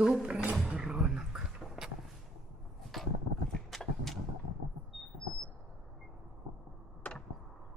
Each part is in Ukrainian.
Добрий ранок.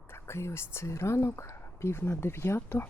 Такий ось цей ранок, пів на дев'яту.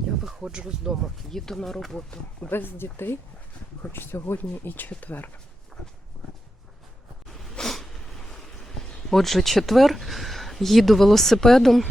Я виходжу з дому, їду на роботу без дітей, хоч сьогодні і четвер. Отже, четвер їду велосипедом.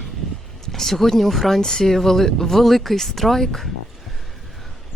Сьогодні у Франції вели- великий страйк,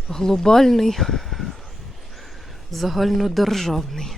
глобальний, загальнодержавний.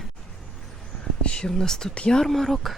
Ще в нас тут ярмарок.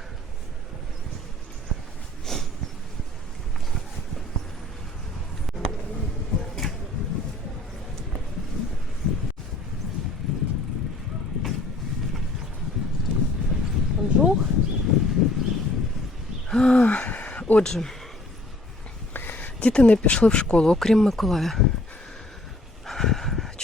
Отже, діти не пішли в школу, окрім Миколая.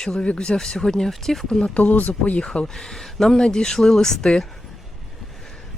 Чоловік взяв сьогодні автівку на Толузу, поїхали. Нам надійшли листи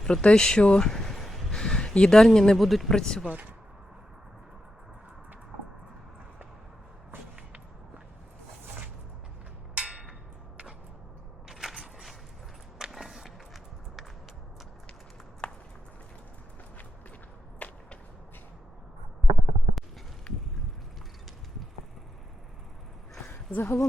про те, що їдальні не будуть працювати.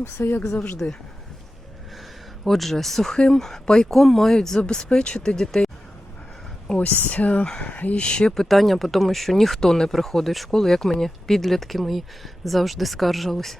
Все як завжди. Отже, сухим пайком мають забезпечити дітей. Ось е, і ще питання по тому, що ніхто не приходить в школу, як мені підлітки мої завжди скаржились.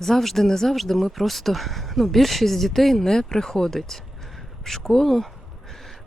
Завжди, не завжди, ми просто, ну, більшість дітей не приходить в школу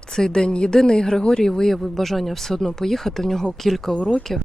в цей день. Єдиний Григорій виявив бажання все одно поїхати. В нього кілька уроків.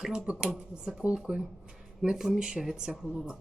Крабиком, заколкою не поміщається голова.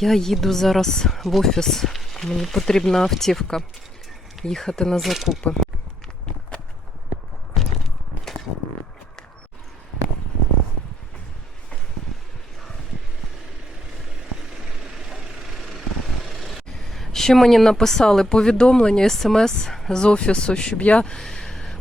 Я їду зараз в офіс. Мені потрібна автівка. Їхати на закупи. Ще мені написали повідомлення, смс з офісу, щоб я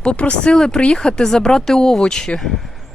попросили приїхати забрати овочі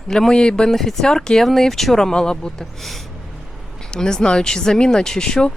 для моєї бенефіціарки. Я в неї вчора мала бути. Не знаю, чи заміна, чи що.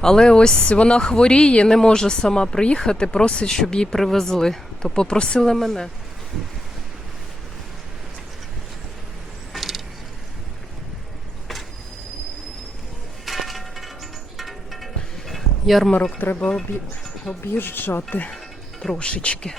Але ось вона хворіє, не може сама приїхати, просить, щоб їй привезли. То попросили мене. Ярмарок треба об'їжджати трошечки.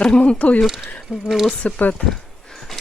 Ремонтую велосипед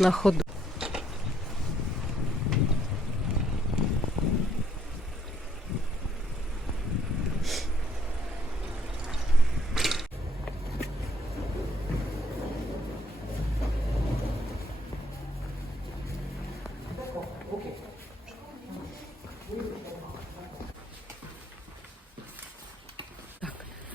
на ходу.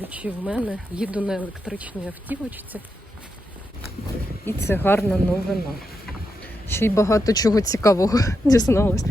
Ключі в мене. Їду на електричній автівочці. І це гарна новина. Ще й багато чого цікавого дізналась.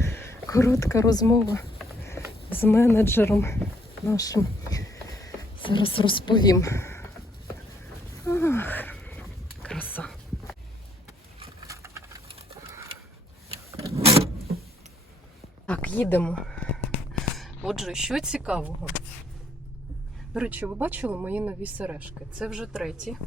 Коротка розмова з менеджером нашим. Зараз розповім. Ах, краса. Так, їдемо. Отже, що цікавого? До речі, ви бачили мої нові сережки? Це вже треті,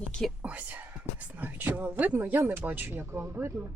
які ось, не знаю, чи вам видно, я не бачу, як вам видно.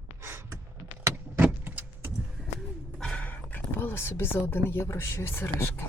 Придбала собі за 1 євро ще й сережки.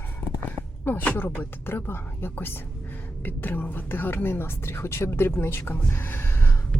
Ну, а що робити? Треба якось підтримувати гарний настрій, хоча б дрібничками.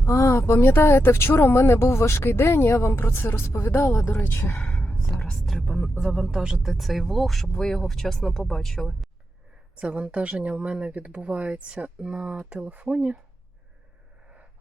А, пам'ятаєте, вчора в мене був важкий день, я вам про це розповідала. До речі, зараз треба завантажити цей влог, щоб ви його вчасно побачили. Завантаження в мене відбувається на телефоні.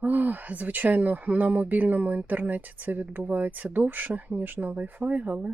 А, звичайно, на мобільному інтернеті це відбувається довше, ніж на Wi-Fi, але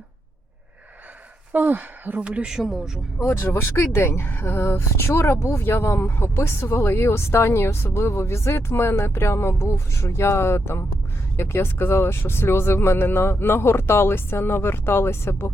а, роблю, що можу. Отже, важкий день. Е, Вчора був, я вам описувала, і останній особливо візит в мене прямо був, що я там, як я сказала, що сльози в мене нагорталися, наверталися, бо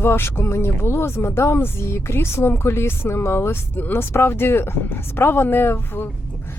важко мені було з мадам, з її кріслом колісним, але насправді справа не в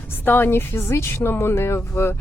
стані фізичному, не в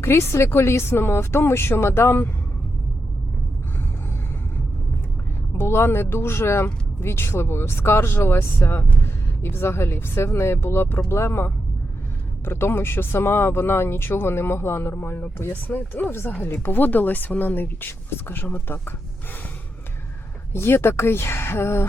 кріслі колісному, а в тому, що мадам була не дуже вічливою, скаржилася і взагалі все в неї була проблема. При тому, що сама вона нічого не могла нормально пояснити. Ну, взагалі, поводилась вона невічливо, скажімо так. Є такий. Е...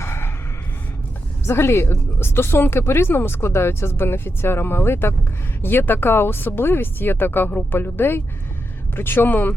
Взагалі, стосунки по-різному складаються з бенефіціарами, але так, є така особливість, є така група людей. Причому,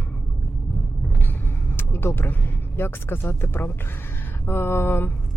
добре, як сказати правильно. Е,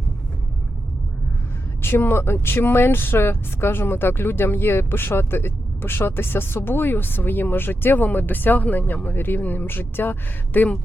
Чим, чим менше, скажімо так, людям є пишати, пишатися собою, своїми життєвими досягненнями, рівнем життя, тим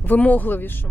вимогливішим.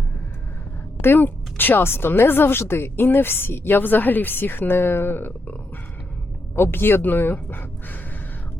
Тим часто, не завжди і не всі. Я взагалі всіх не об'єдную,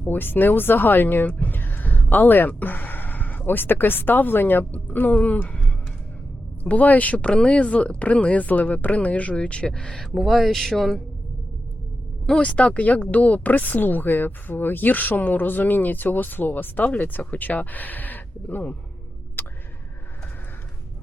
ось, не узагальнюю. Але ось таке ставлення, ну. Буває, що приниз... принизливе, принижуюче. Буває, що ну, ось так, як до прислуги в гіршому розумінні цього слова ставляться. Хоча, ну.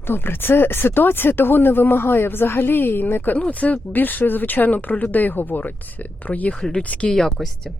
Добре, це ситуація того не вимагає взагалі. і Не... Ну, це більше, звичайно, про людей говорить, про їх людські якості.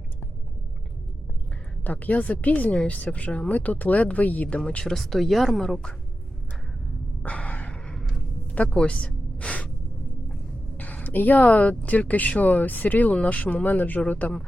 Так, я запізнююся вже. Ми тут ледве їдемо через той ярмарок. Так ось. Я тільки що Сірілу, нашому менеджеру, там.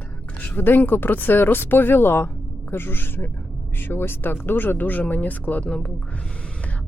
Так, швиденько про це розповіла. Кажу, що- ось так дуже-дуже мені складно було.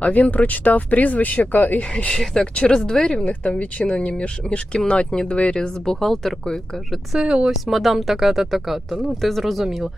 А він прочитав прізвище і ще так через двері в них там відчинені між, міжкімнатні двері з бухгалтеркою. Каже, це ось мадам така-то, така-то. Ну, ти зрозуміла.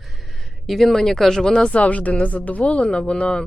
І він мені каже, вона завжди незадоволена, вона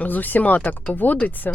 з усіма так поводиться.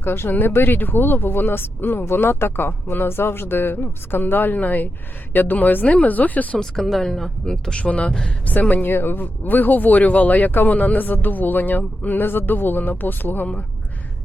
Каже, не беріть в голову, вона, ну, вона така, вона завжди ну, скандальна. І я думаю, з ними, з офісом скандальна. Ну, Тож вона все мені виговорювала, яка вона незадоволена, незадоволена послугами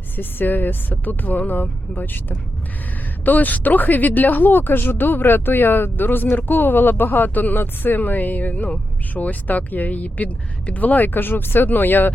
CCS. Тут вона, бачите. Тож трохи відлягло, кажу, добре, а то я розмірковувала багато над цим, і ну, що ось так я її під, підвела і кажу, все одно я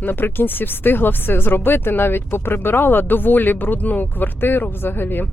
наприкінці встигла все зробити, навіть поприбирала доволі брудну квартиру взагалі.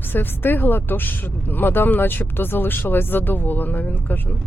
Все встигла, тож мадам начебто залишилась задоволена. Він каже: ну,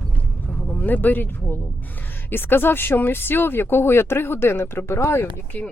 загалом не беріть в голову. І сказав, що Мюсьо, в якого я три години прибираю, який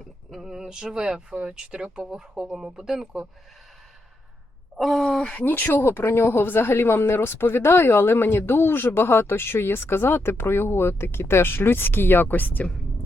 живе в чотирьохповерховому будинку. А, нічого про нього взагалі вам не розповідаю, але мені дуже багато що є сказати про його такі теж людські якості.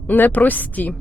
Непрості.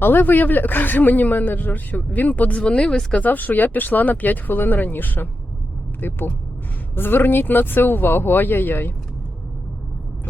Але виявляє, каже мені менеджер, що він подзвонив і сказав, що я пішла на 5 хвилин раніше. Типу, зверніть на це увагу, ай-яй-яй.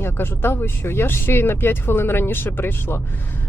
Я кажу, та ви що? Я ще й на 5 хвилин раніше прийшла.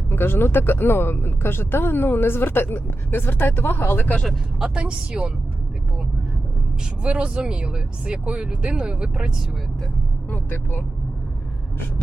Він каже, ну так, ну, каже, та ну не звертай, не звертайте увагу, але каже, атансьйон. Типу, щоб ви розуміли, з якою людиною ви працюєте. Ну, типу,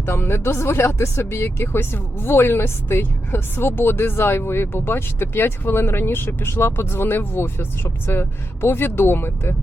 там не дозволяти собі якихось вольностей, свободи зайвої, бо бачите, 5 хвилин раніше пішла, подзвонив в офіс, щоб це повідомити.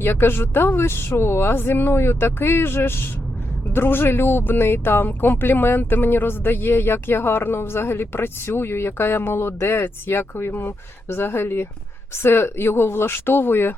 Я кажу, та ви що? А зі мною такий же ж дружелюбний, там компліменти мені роздає, як я гарно взагалі працюю, яка я молодець, як йому взагалі все його влаштовує.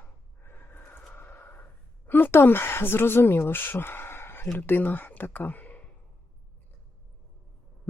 Ну там зрозуміло, що людина така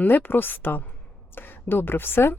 непроста. Добре, все.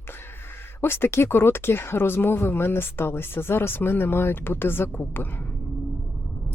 Ось такі короткі розмови в мене сталися. Зараз в мене мають бути закупи.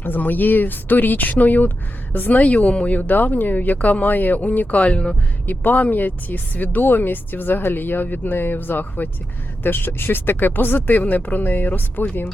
З моєю сторічною знайомою давньою, яка має унікальну і пам'ять, і свідомість, і взагалі я від неї в захваті. Теж щось таке позитивне про неї розповім.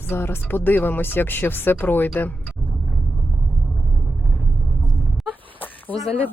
Зараз подивимось, як ще все пройде.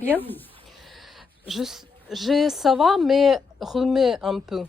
Bien? Je, je, ça va, mais remets un peu.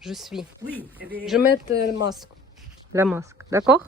Je suis. Oui, eh Je mets le masque. La masque, d'accord?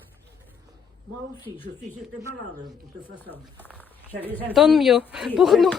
Moi aussi, je suis j'étais malade de toute façon. Tant mieux Oui, pour nous.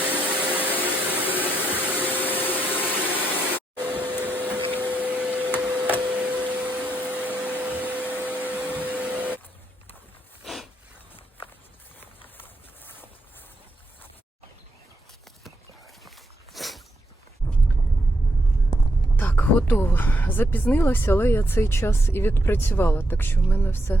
Готово. Запізнилася, але я цей час і відпрацювала, так що в мене все,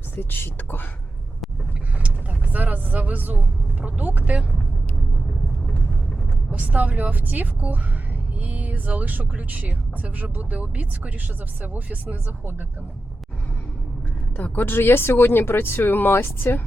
все чітко. Так, зараз завезу продукти, поставлю автівку і залишу ключі. Це вже буде обід, скоріше за все, в офіс не заходитиму. Так, отже, я сьогодні працюю в масці,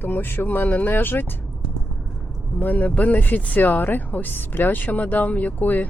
тому що в мене нежить. У мене бенефіціари. Ось спляча мадам, якої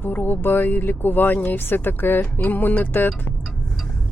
хвороба і лікування, і все таке, імунітет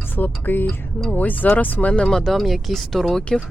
слабкий. Ну, ось зараз в мене мадам, якій 100 років.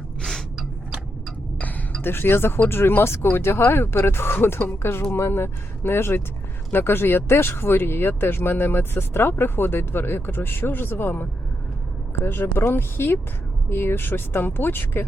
Теж я заходжу і маску одягаю перед входом, кажу, в мене нежить. Вона каже, я теж хворію, я теж. В мене медсестра приходить. Я кажу, що ж з вами? Каже, бронхіт і щось там почки.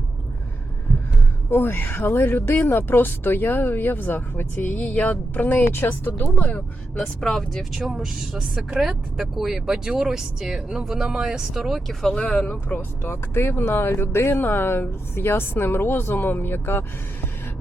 Ой, але людина просто я, я в захваті. І я про неї часто думаю. Насправді, в чому ж секрет такої бадьорості? Ну, вона має 100 років, але ну просто активна людина з ясним розумом, яка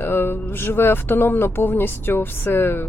е, живе автономно повністю все.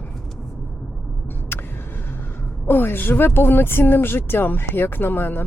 Ой, живе повноцінним життям, як на мене.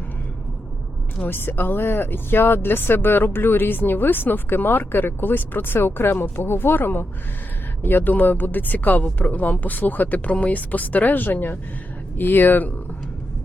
Ось, але я для себе роблю різні висновки, маркери. Колись про це окремо поговоримо. Я думаю, буде цікаво вам послухати про мої спостереження. І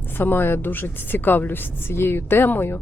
сама я дуже цікавлюсь цією темою.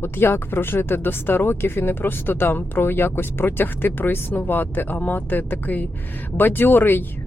От як прожити до 100 років і не просто там про якось протягти, проіснувати, а мати такий бадьорий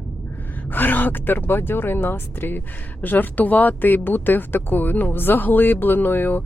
характер, бадьорий настрій, жартувати і бути такою ну, заглибленою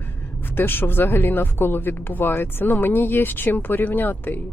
в те, що взагалі навколо відбувається. Ну, мені є з чим порівняти. І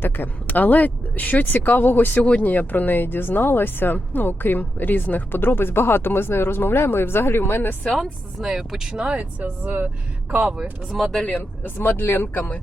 таке. Але що цікавого сьогодні я про неї дізналася, ну, окрім різних подробиць, багато ми з нею розмовляємо. І взагалі в мене сеанс з нею починається з кави, з, мадален, з мадленками.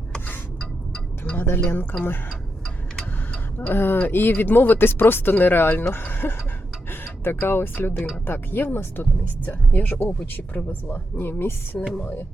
Мадаленками. Е, і відмовитись просто нереально. Така ось людина. Так, є в нас тут місця? Я ж овочі привезла. Ні, місця немає.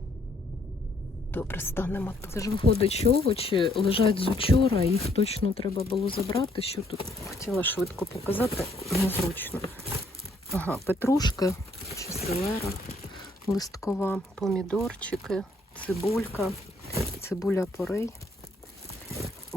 Добре, станемо тут. Це ж виходить, що овочі лежать з учора, їх точно треба було забрати. Що тут хотіла швидко показати, незручно. Ага, петрушка чи селера листкова, помідорчики, цибулька, цибуля порей.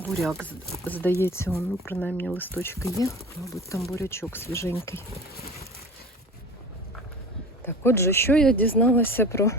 Буряк, здається, ну, принаймні листочки є. Мабуть, там бурячок свіженький. Так, отже, що я дізналася про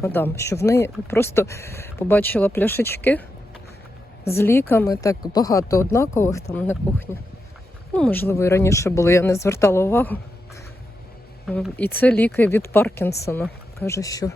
мадам? Що в неї просто побачила пляшечки з ліками, так багато однакових там на кухні. Ну, можливо, і раніше були, я не звертала увагу. І це ліки від Паркінсона. Каже, що в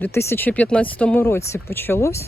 2015 році почалось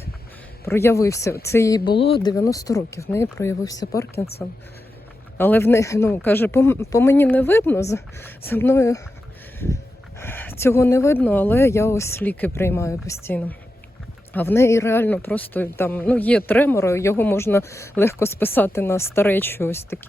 проявився. Це їй було 90 років. В неї проявився Паркінсон. Але в неї, ну, каже, по, по мені не видно, за, за мною цього не видно, але я ось ліки приймаю постійно. А в неї реально просто там ну, є тремор, його можна легко списати на старечі ось такі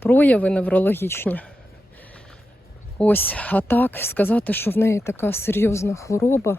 прояви неврологічні. Ось, а так сказати, що в неї така серйозна хвороба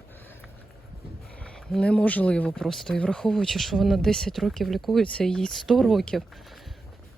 неможливо просто. І враховуючи, що вона 10 років лікується, їй 100 років,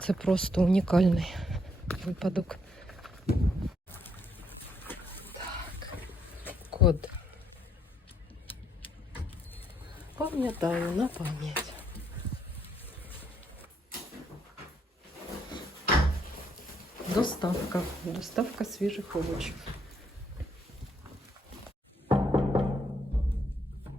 це просто унікальний випадок. Так, код. Пам'ятаю на пам'ять. Доставка. Доставка свіжих овочів.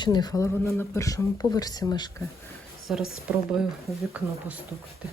Відчинив, але вона на першому поверсі мешкає. Зараз спробую у вікно постукати.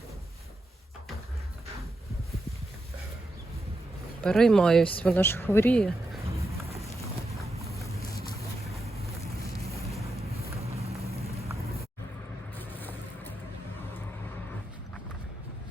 Переймаюсь, вона ж хворіє.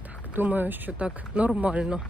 Так, думаю, що так нормально.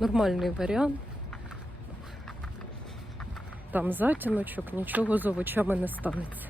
Нормальний варіант. Там затіночок, нічого з овочами не станеться.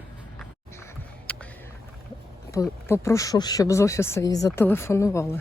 Попрошу, щоб з офісу їй зателефонували.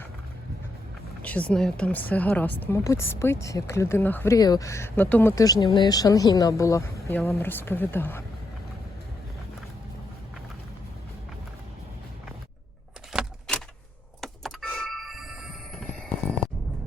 Чи з нею там все гаразд? Мабуть, спить, як людина хворіє. На тому тижні в неї шангіна була, я вам розповідала.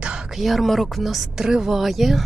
Так, ярмарок в нас триває,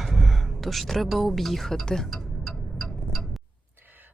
тож треба об'їхати.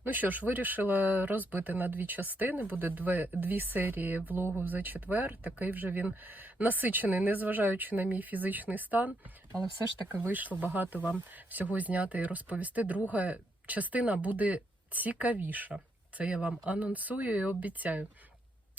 Ну що ж, вирішила розбити на дві частини. Буде дві, дві серії влогу за четвер. Такий вже він насичений, незважаючи на мій фізичний стан. Але все ж таки вийшло багато вам всього зняти і розповісти. Друга частина буде цікавіша. Це я вам анонсую і обіцяю.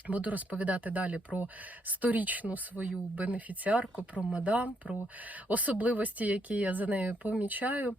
Буду розповідати далі про сторічну свою бенефіціарку, про мадам, про особливості, які я за нею помічаю.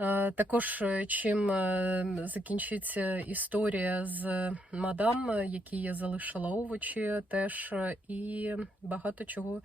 Е, Також е, чим е, закінчиться історія з мадам, які я залишила овочі, теж і багато чого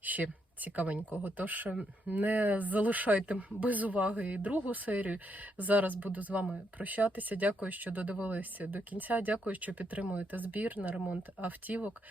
ще цікавенького. Тож не залишайте без уваги і другу серію. Зараз буду з вами прощатися. Дякую, що додивилися до кінця. Дякую, що підтримуєте збір на ремонт автівок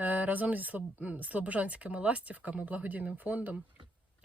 Е, разом зі Слобожанськими ластівками, благодійним фондом.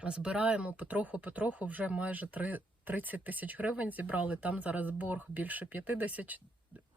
Збираємо потроху-потроху, вже майже три- 30 тисяч гривень зібрали. Там зараз борг більше 50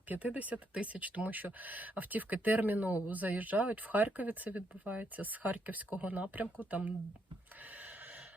50 тисяч, тому що автівки терміново заїжджають. В Харкові це відбувається з харківського напрямку. Там,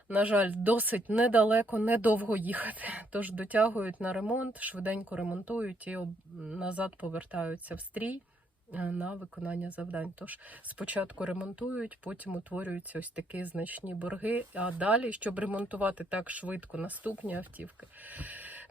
на жаль, досить недалеко, недовго їхати. Тож дотягують на ремонт, швиденько ремонтують і назад повертаються в стрій на виконання завдань. Тож спочатку ремонтують, потім утворюються ось такі значні борги. А далі, щоб ремонтувати так швидко наступні автівки,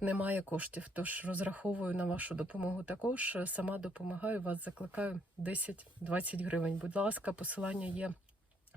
немає коштів. Тож розраховую на вашу допомогу також. Сама допомагаю, вас закликаю 10-20 гривень. Будь ласка, посилання є.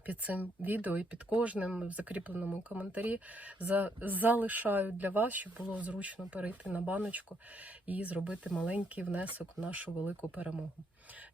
Під цим відео і під кожним в закріпленому коментарі за, залишаю для вас, щоб було зручно перейти на баночку і зробити маленький внесок в нашу велику перемогу.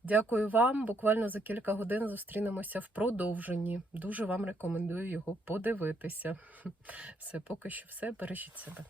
Дякую вам. Буквально за кілька годин зустрінемося в продовженні. Дуже вам рекомендую його подивитися. Все, поки що все. Бережіть себе.